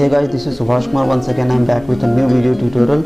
Hey guys, this is Subhash Kumar. Once again, I'm back with a new video tutorial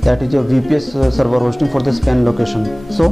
that is a VPS uh, server hosting for the Spain location. So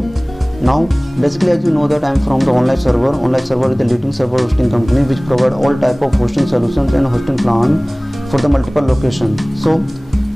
now, basically, as you know that I'm from the Onlive server. Onlive server is the leading server hosting company which provide all type of hosting solutions and hosting plan for the multiple location. So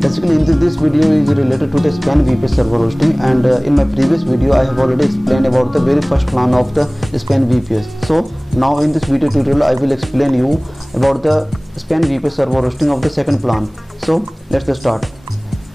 basically, in this, video is related to the Spain VPS server hosting, and uh, in my previous video, I have already explained about the very first plan of the Spain VPS. So now in this video tutorial, I will explain you about the Spain VPS server hosting of the second plan. So let's start.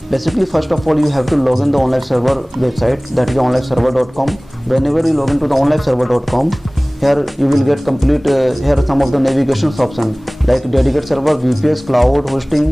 Basically, first of all, you have to log in the Onlive server website that is onliveserver.com. Whenever you log into the onliveserver.com, here you will get complete. Uh, here some of the navigations option like dedicated server, VPS, cloud hosting,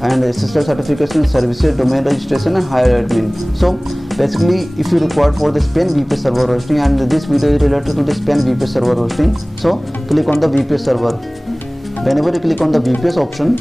and SSL certification, services, domain registration, and higher admin. So basically, if you require for the Spain VPS server hosting, and this video is related to the Spain VPS server hosting, so click on the VPS server whenever you click on the VPS option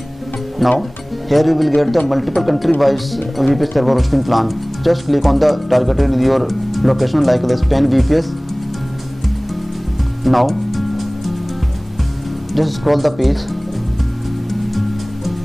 now here you will get the multiple country wise VPS server hosting plan. Just click on the targeted your location like the Spain VPS now just scroll the page.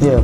Here.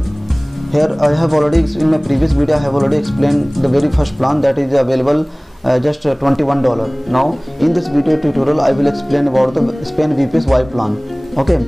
Here I have already in my previous video I have already explained the very first plan that is available uh, just uh, 21 dollar. Now in this video tutorial I will explain about the Spain VPS Y plan. Okay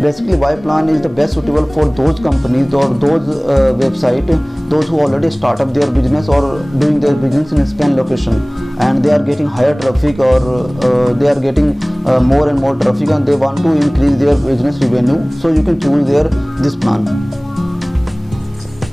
basically Y plan is the best suitable for those companies or those uh, website those who already start up their business or doing their business in a Spain location. And they are getting higher traffic or uh, they are getting uh, more and more traffic and they want to increase their business revenue. So you can choose their this plan.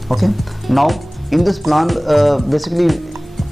Okay? Now in this plan uh, basically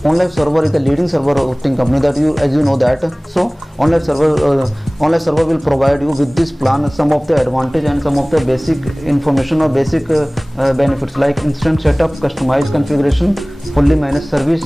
OnLive server is the leading server hosting company that you as you know that. So OnLive server uh, OnLive server will provide you with this plan some of the advantage and some of the basic information or basic uh, uh, benefits like instant setup customized configuration fully managed service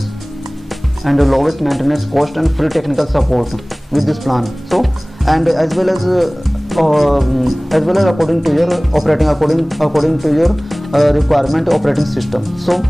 and lowest maintenance cost and free technical support with this plan. So and as well as uh, um, as well as according to your operating according according to your uh, requirement operating system. So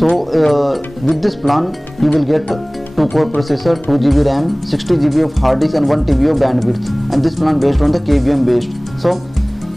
so uh, with this plan you will get 2 core processor 2 GB RAM 60 GB of hard disk and 1 TB of bandwidth. And this plan based on the KVM based. So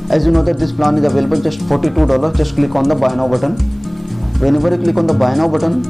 as you know that this plan is available just $42 just click on the buy now button. Whenever you click on the buy now button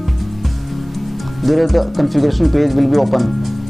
there is the configuration page will be open.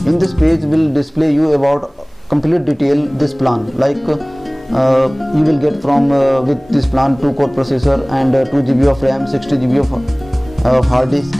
In this page will display you about complete detail this plan. Like uh, you will get from uh, with this plan 2 core processor and uh, 2 GB of RAM 60 GB of uh, hard disk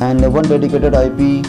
and one dedicated IP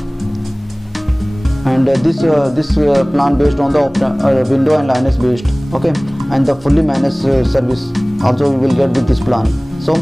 and uh, this uh, this uh, plan based on the window and linux based okay? And the fully managed service also we will get with this plan. So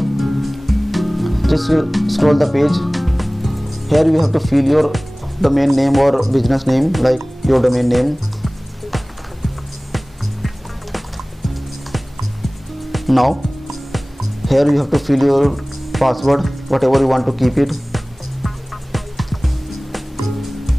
just scroll the page. Here you have to fill your domain name or business name like your domain name. Now here you have to fill your password whatever you want to keep it.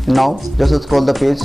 Now just scroll the page.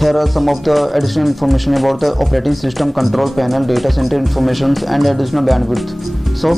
Here are some of the additional information about the operating system control panel data center informations and additional bandwidth. So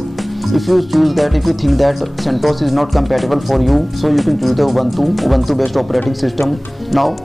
if you choose that if you think that CentOS is not compatible for you so you can choose the Ubuntu Ubuntu based operating system. Now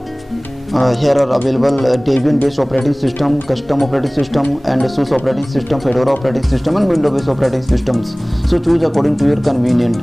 uh, here are available uh, Debian based operating system custom operating system and SUSE operating system Fedora operating system and Windows based operating systems. So choose according to your convenient.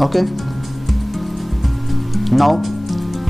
Okay? Now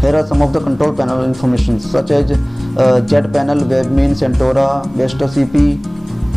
here are some of the control panel information such as uh, jet panel webmin centora vesta cp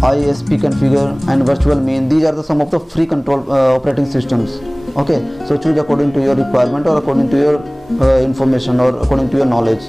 isp configure and Virtualmin. These are the some of the free control uh, operating systems. Okay? So choose according to your requirement or according to your uh, information or according to your knowledge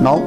now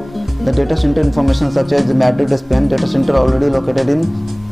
the data center information such as the madrid spain data center already located in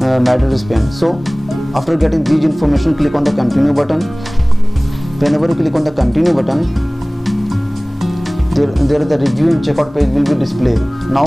uh, madrid spain so after getting these information click on the continue button. Whenever you click on the continue button there, there the review and checkout page will be displayed. Now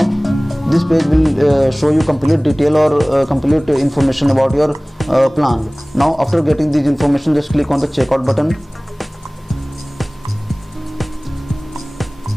this page will uh, show you complete detail or uh, complete information about your uh, plan. Now after getting this information just click on the checkout button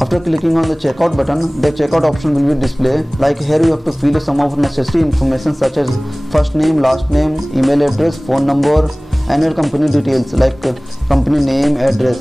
after clicking on the checkout button the checkout option will be displayed. Like here you have to fill some of the necessary information such as first name last name email address phone number and your company details like company name address.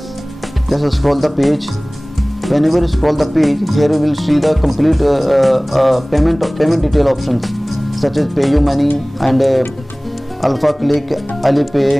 Just scroll the page. Whenever you scroll the page here you will see the complete uh, uh, uh, payment payment detail options such as payu money and uh, alpha click alipay.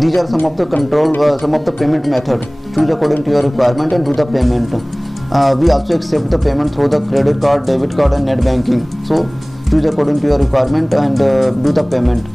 These are some of the control uh, some of the payment method. Choose according to your requirement and do the payment uh, we also accept the payment through the credit card debit card and net banking. So choose according to your requirement and uh, do the payment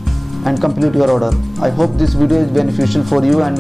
and complete your order. I hope this video is beneficial for you and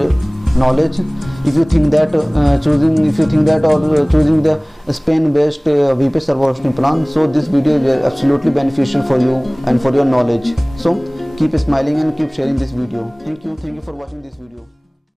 knowledge. If you think that uh, choosing if you think that or uh, choosing the spain based uh, vps server hosting plan so this video is absolutely beneficial for you and for your knowledge. So keep smiling and keep sharing this video. Thank you. Thank you for watching this video